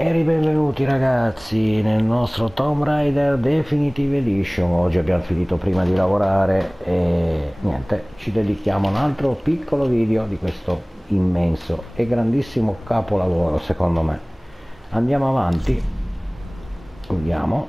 E ribenvenuti ragazzi nel nostro Tomb Raider Definitive Edition. Oggi abbiamo finito prima di lavorare e niente, ci dedichiamo a un altro piccolo video di questo immenso e grandissimo capolavoro secondo me. Andiamo avanti, vediamo.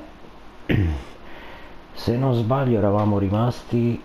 Se non sbaglio eravamo rimasti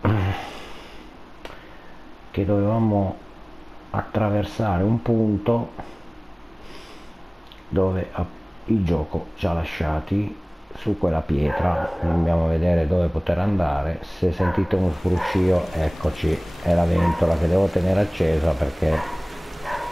che dovevamo attraversare un punto dove il gioco ci ha lasciati su quella pietra. Dobbiamo vedere dove poter andare. Se sentite un fruscio eccoci. È la ventola che devo tenere accesa perché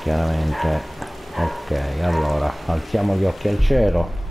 chiaramente ok allora alziamo gli occhi al cielo.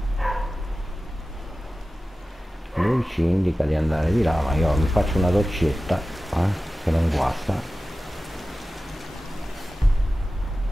Lui ci indica di andare di là ma io mi faccio una doccetta eh, che non guasta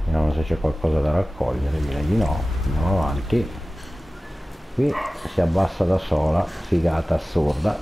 vediamo se c'è qualcosa da raccogliere direi di no andiamo avanti qui si abbassa da sola figata assurda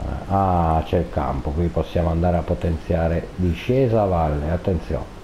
eh, ah c'è il campo qui possiamo andare a potenziare discesa a valle attenzione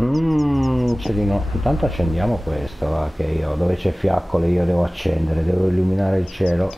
Mmm, no. Intanto accendiamo questo, va, che io, dove c'è fiaccole io devo accendere, devo illuminare il cielo.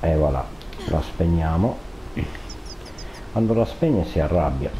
E voilà la spegniamo quando la spegne si arrabbia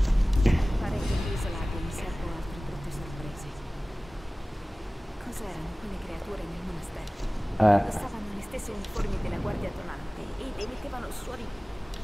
eh, Indossavano le stesse uniformi della guardia tonante ed emettevano suoni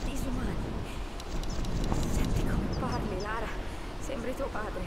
disumani. Senti come parli, Lara. Sembri tuo padre.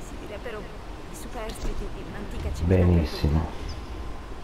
Si direbbero i superstiti di un'antica città. benissimo.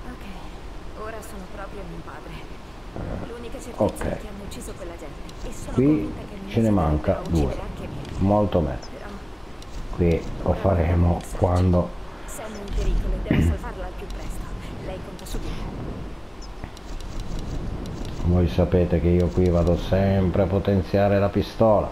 Ok, ora sono proprio mio padre. Ok. qui ce ne manca due. molto Però qui lo faremo quando voi sapete che io qui vado sempre a potenziare la pistola.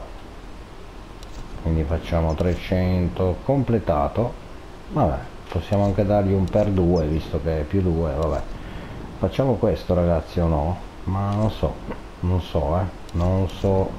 Quindi facciamo 300 completato. Vabbè possiamo anche dargli un per 2 visto che è più 2 vabbè. Facciamo questo ragazzi o no ma non so non so eh non so.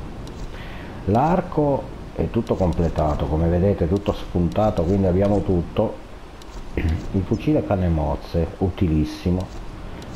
L'arco è tutto completato come vedete tutto spuntato quindi abbiamo tutto. Il fucile canne mozze utilissimo.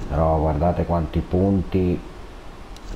Però guardate quanti punti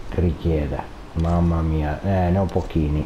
richiede. Mamma mia eh, ne ho pochini.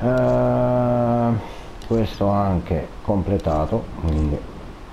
Eh, questo anche completato quindi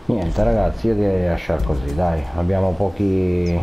niente ragazzi io direi di lasciare così dai abbiamo pochi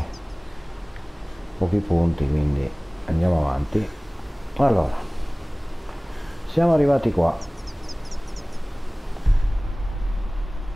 pochi punti quindi andiamo avanti. Allora siamo arrivati qua.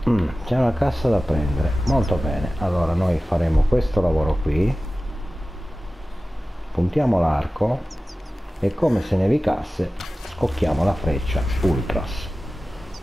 Mm, c'è una cassa da prendere. Molto bene. Allora noi faremo questo lavoro qui. Puntiamo l'arco e come se nevicasse scocchiamo la freccia ultras.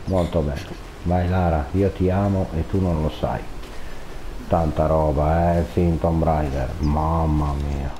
Molto bene. Vai Lara io ti amo e tu non lo sai tanta roba eh film Tomb Raider. Mamma mia.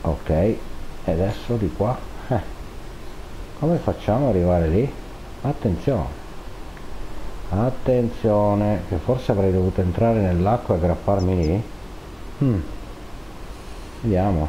Ok e adesso di qua? Eh. come facciamo ad arrivare lì? Attenzione. Attenzione che forse avrei dovuto entrare nell'acqua e aggrapparmi lì. Mm. vediamo.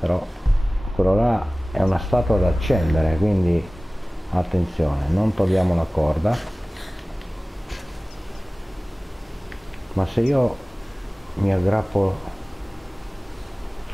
Però quello là è una statua da accendere quindi attenzione non togliamo la corda ma se io mi aggrappo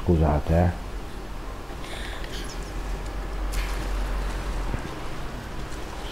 scusate eh.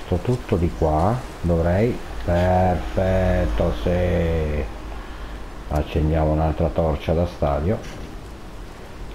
Sto tutto di qua dovrei perfetto se accendiamo un'altra torcia da stadio.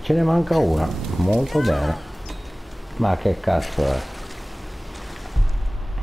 Ce ne manca una molto bene. Ma che cazzo è?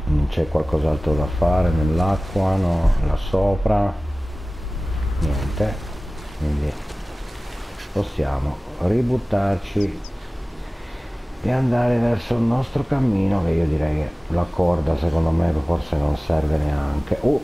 Non c'è qualcos'altro da fare nell'acqua no là sopra niente quindi possiamo ributtarci e andare verso il nostro cammino che io direi che la corda secondo me forse non serve neanche. Oh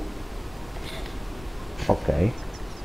ok.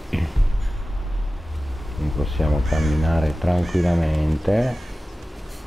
Quindi possiamo camminare tranquillamente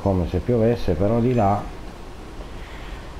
come se piovesse però di là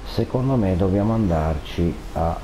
secondo me dobbiamo andarci a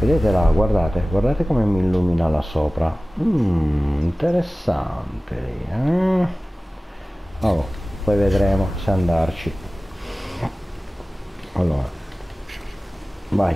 vedete là guardate guardate come mi illumina là sopra. Mm, interessante eh? oh, poi vedremo se andarci. Allora vai.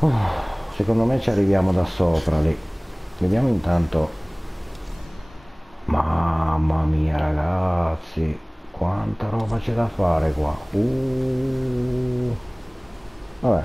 Oh, secondo me ci arriviamo da sopra lì. Vediamo intanto. Mamma mia ragazzi quanta roba c'è da fare qua. Uh. Vabbè.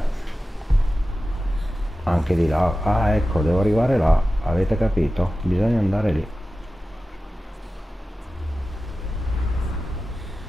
Anche di là. Ah ecco devo arrivare là. Avete capito? Bisogna andare lì.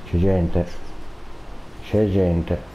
C'è gente. C'è gente.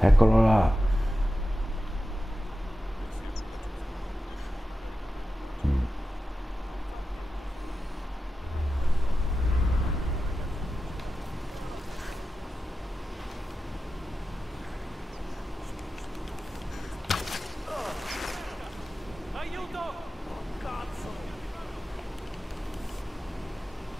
Eccolo là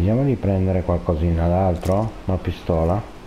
vediamo di prendere qualcosina d'altro? Una pistola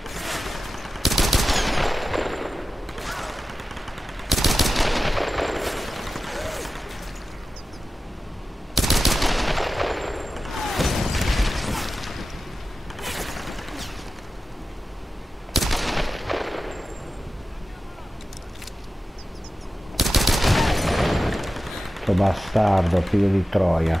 bastardo, figlio di troia.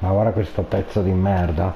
Ma guarda questo pezzo di merda.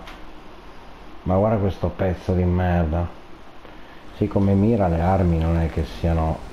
Ma guarda questo pezzo di merda. Sì, come mira le armi non è che siano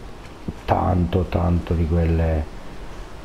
tanto tanto di quelle.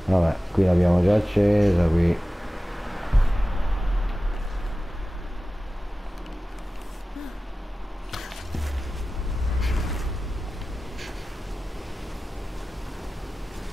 Vabbè qui l'abbiamo già accesa qui.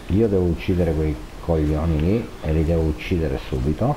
Io devo uccidere quei coglioni lì e li devo uccidere subito.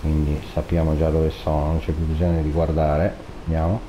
Quindi sappiamo già dove sono non c'è più bisogno di guardare. Andiamo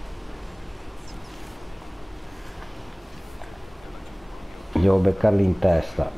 devo beccarli in testa.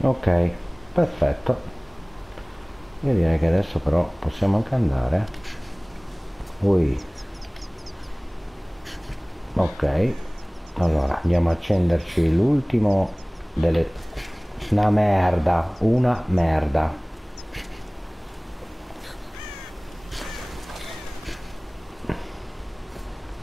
Ok perfetto io direi che adesso però possiamo anche andare. Ui. ok. Allora andiamo a accenderci l'ultimo delle una merda una merda.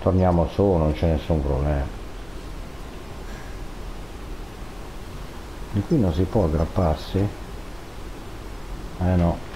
Torniamo su non c'è nessun problema. Di qui non si può aggrapparsi? Eh no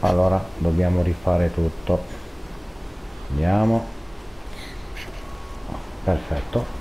allora dobbiamo rifare tutto. Andiamo. Perfetto.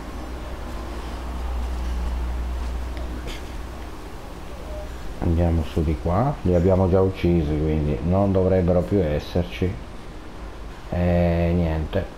Andiamo su di qua. Li abbiamo già uccisi quindi non dovrebbero più esserci. E niente.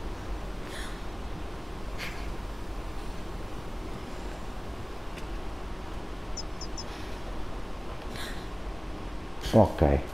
Ok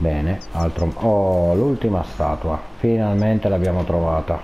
bene altro. Oh l'ultima statua. Finalmente l'abbiamo trovata.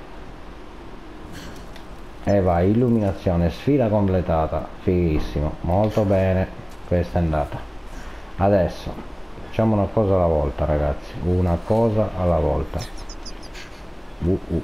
E vai illuminazione sfida completata. Fighissimo. Molto bene. Questa è andata. Adesso facciamo una cosa alla volta ragazzi. Una cosa alla volta. Uh -uh.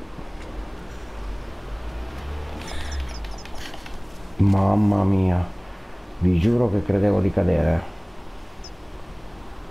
mamma mia. Vi giuro che credevo di cadere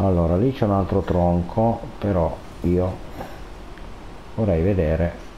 allora lì c'è un altro tronco però io vorrei vedere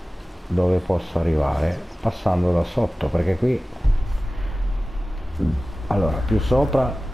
dove posso arrivare passando da sotto perché qui allora più sopra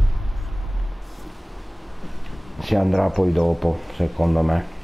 si andrà poi dopo secondo me.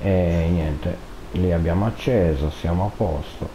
E niente lì abbiamo acceso siamo a posto.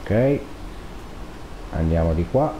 Ok andiamo di qua.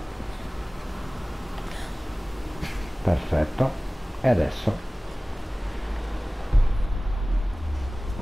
Perfetto. E adesso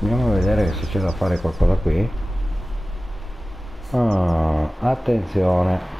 andiamo a vedere se c'è da fare qualcosa qui. Ah, attenzione.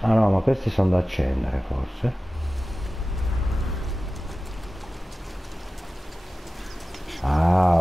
Ah no ma questi sono da accendere forse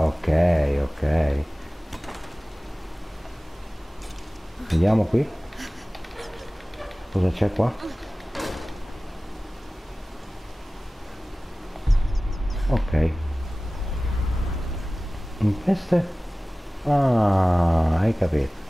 ok ok. Andiamo qui. Cosa c'è qua? Ok. In queste? Ah hai capito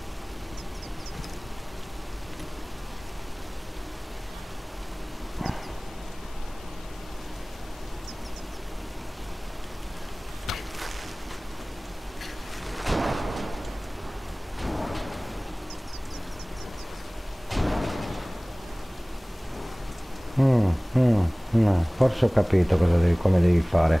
Mm, mm, no, forse ho capito cosa devi, come devi fare.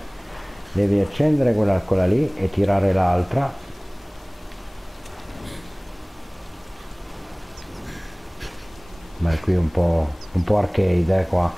Devi accendere quella, quella lì e tirare l'altra. Beh, qui un po', un po' arcade, eh, qua.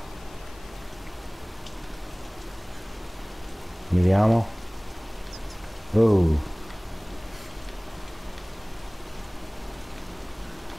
Vediamo. Uh.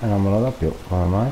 E non me lo dà più, come mai?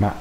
Ma...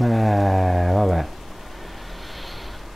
Eh, vabbè.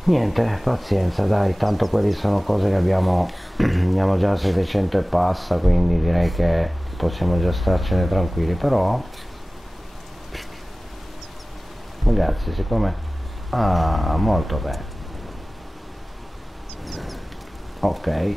Niente, pazienza, dai, tanto quelli sono cose che abbiamo, abbiamo già 700 e passa, quindi direi che possiamo già starcene tranquilli, però... Ragazzi, siccome... Ah, molto bene. Ok.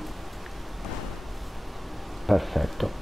Perfetto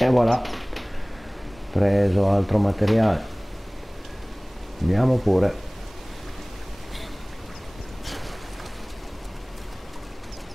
e voilà. Preso altro materiale. Andiamo pure.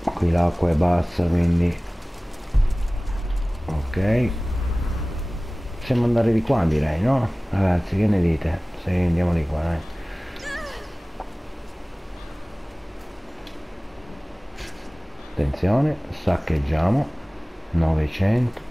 Qui l'acqua è bassa quindi. Ok. Possiamo andare di qua direi no? Ragazzi che ne dite? Se andiamo di qua dai. Attenzione saccheggiamo. 900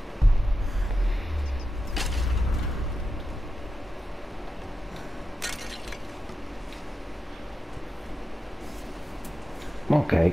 ok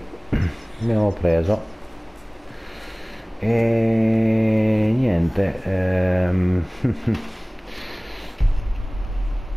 abbiamo preso. E niente ehm,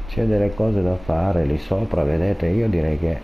c'è delle cose da fare lì sopra vedete io direi che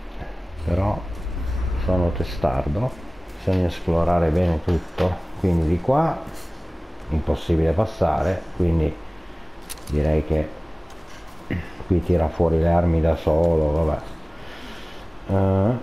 però sono testardo bisogna esplorare bene tutto quindi di qua impossibile passare quindi direi che qui tira fuori le armi da solo vabbè. Uh,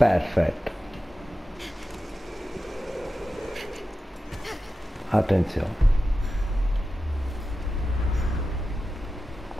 perfetto. Attenzione.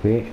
Qui.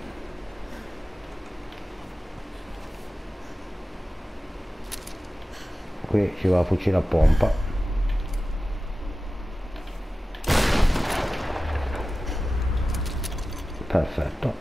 Qui ci va fucile a pompa. Perfetto.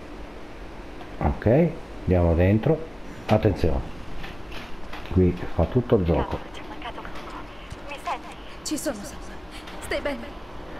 Ok andiamo dentro. Attenzione qui fa tutto il gioco Ci sono. Stai bene?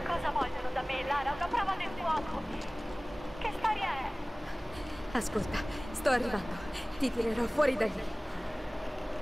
Cosa vogliono da me, Lara? Una prova del fuoco. Che storia è? Ascolta, sto arrivando. Ti tirerò fuori da lì.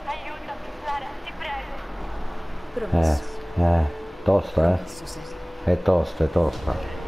Aiuto, Lara, ti prego. Eh, Promesso. eh, tosta, eh? Promesso, Sam. È tosta, è tosta.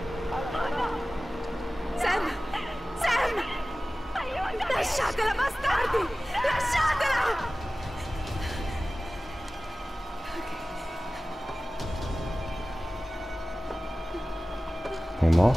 E mo?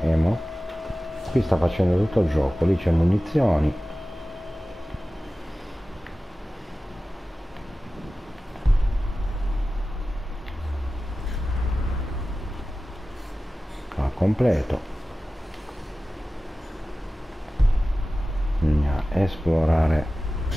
E mo? Qui sta facendo tutto il gioco, lì c'è munizioni. Qua completo. Bisogna esplorare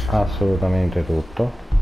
assolutamente tutto.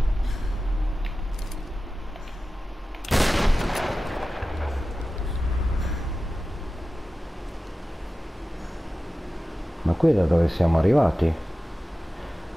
Ma qui da dove siamo arrivati?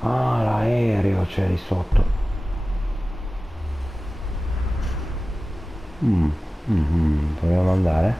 Ah, l'aereo c'è lì sotto. Mm, mhm, Vogliamo andare?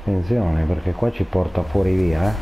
Attenzione perché qua ci porta fuori via, eh.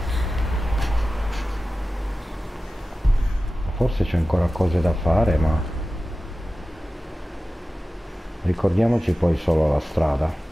Forse c'è ancora cose da fare, ma ricordiamoci poi solo la strada.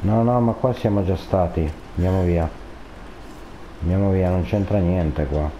No, no, ma qua siamo già stati. Andiamo via. Andiamo via, non c'entra niente qua.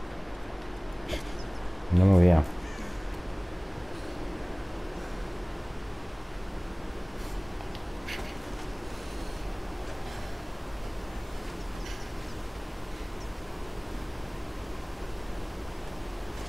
Andiamo via.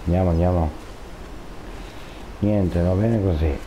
Andiamo, andiamo. Niente, va bene così.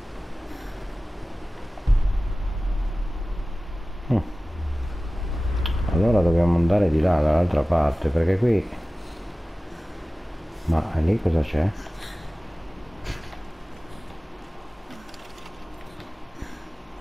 Allora dobbiamo andare di là, dall'altra parte, perché qui... Ma lì cosa c'è?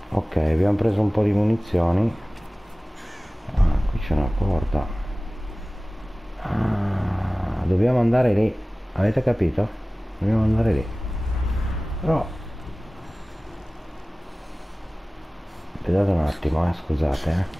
Ok, abbiamo preso un po' di munizioni. Ah, qui c'è una porta. Ah, dobbiamo andare lì. Avete capito? Dobbiamo andare lì. Però... Aspettate un attimo, eh, scusate, eh.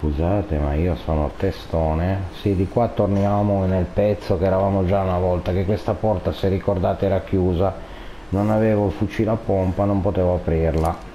Scusate, ma io sono testone. Sì, di qua torniamo nel pezzo che eravamo già una volta, che questa porta, se ricordate, era chiusa. Non avevo il fucile a pompa, non potevo aprirla.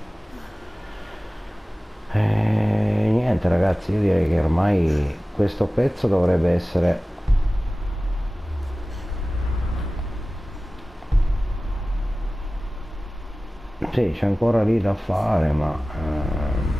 E niente ragazzi, io direi che ormai questo pezzo dovrebbe essere Sì, c'è ancora lì da fare, ma... ehm,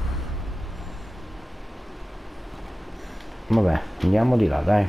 Vabbè, andiamo di là, dai.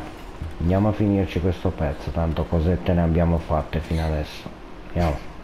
Andiamo a finirci questo pezzo, tanto cosette ne abbiamo fatte fino adesso. Andiamo.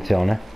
attenzione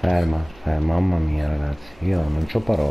Ferma, ferma, mamma mia ragazzi, io non ho parole.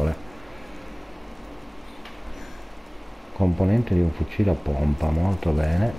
Componente di un fucile a pompa, molto bene.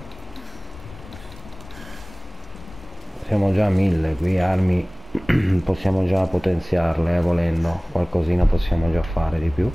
Siamo già a mille, qui armi possiamo già potenziarle eh, volendo, qualcosina possiamo già fare di più.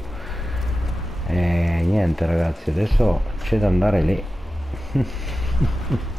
E niente ragazzi, adesso c'è da andare lì.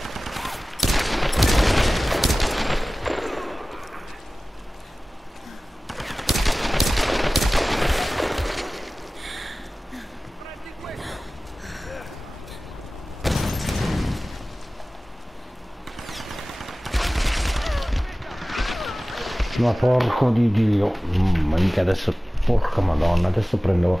Ma porco di Dio, mm, mica adesso, porca madonna, adesso prendo,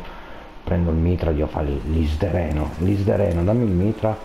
prendo il mitra, io fa l'isdereno, l'isdereno, dammi il mitra.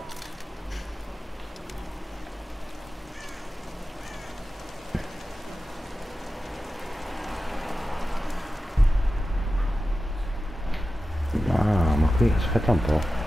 Ah, ma qui, aspetta un po'.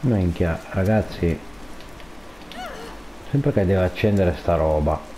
Minchia, ragazzi, sempre che deve accendere sta roba.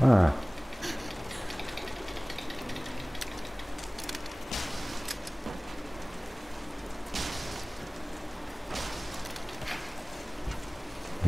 Ah.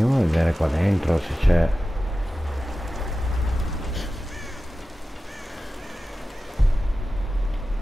Andiamo a vedere qua dentro se c'è...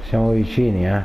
Siamo vicini, eh?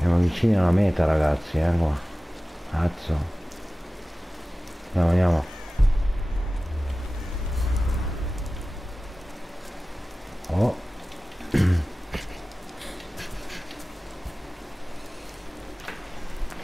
Siamo vicini alla meta, ragazzi, eh, qua. Cazzo. Andiamo, andiamo. Oh.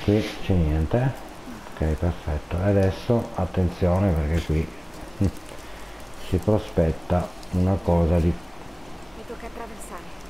Qui c'è niente. Ok perfetto. E adesso attenzione perché qui si prospetta una cosa di Mi tocca attraversare.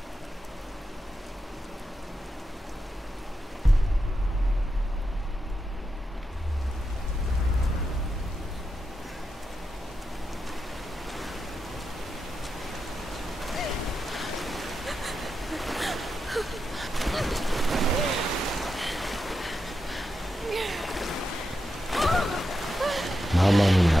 mamma mia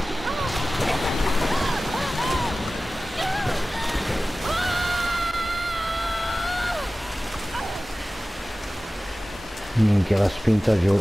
minchia la spinta giù.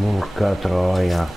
Urca troia.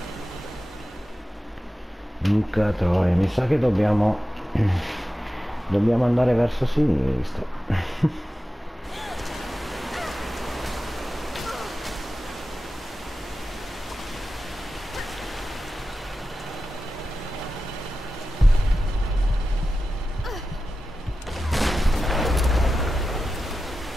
Urca troia. Mi sa che dobbiamo dobbiamo andare verso sinistra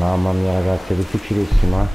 mamma mia ragazzi è difficilissima eh.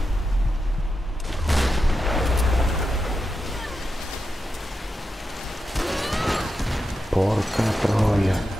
porca troia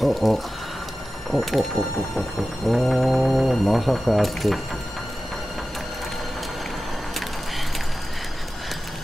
Oh oh. Oh oh oh oh oh oh. Oh, ma so cazzi.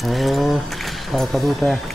Oh, paracadute.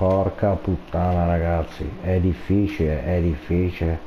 Porca puttana ragazzi, è difficile, è difficile.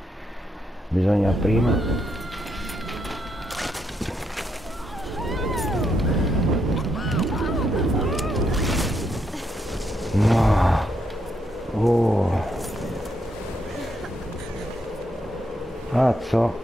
Bisogna prima No. Oh. Cazzo.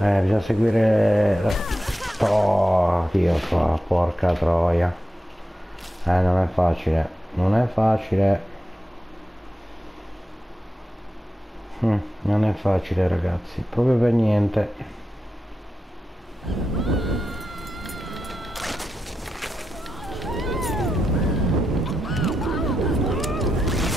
Eh, bisogna seguire... Oh, Dio fa, porca troia. Eh, non è facile. Non è facile. Hm, non è facile ragazzi, proprio per niente.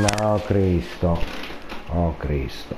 No, Cristo. Oh, Cristo.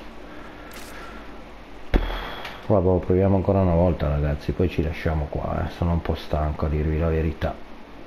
Vabbè, proviamo ancora una volta, ragazzi, poi ci lasciamo qua, eh. Sono un po' stanco a dirvi la verità.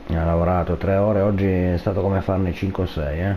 Ho lavorato tre ore, oggi è stato come farne 5 o 6, eh.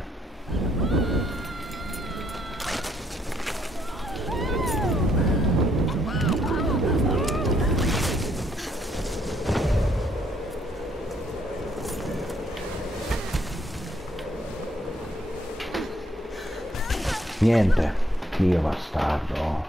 Niente, Dio bastardo.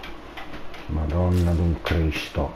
Madonna d'un Cristo.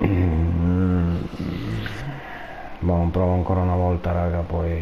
Mm. Boh, provo ancora una volta raga, poi,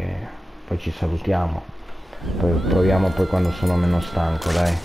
poi ci salutiamo. Poi proviamo poi quando sono meno stanco, dai.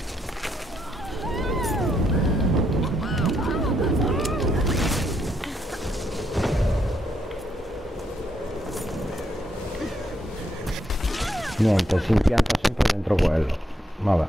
niente si impianta sempre dentro quello. Vabbè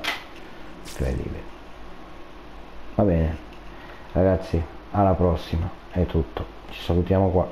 incredibile. Va bene. Ragazzi alla prossima. È tutto. Ci salutiamo qua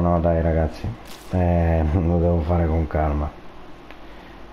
buono dai ragazzi. Eh, lo devo fare con calma.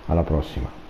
Alla prossima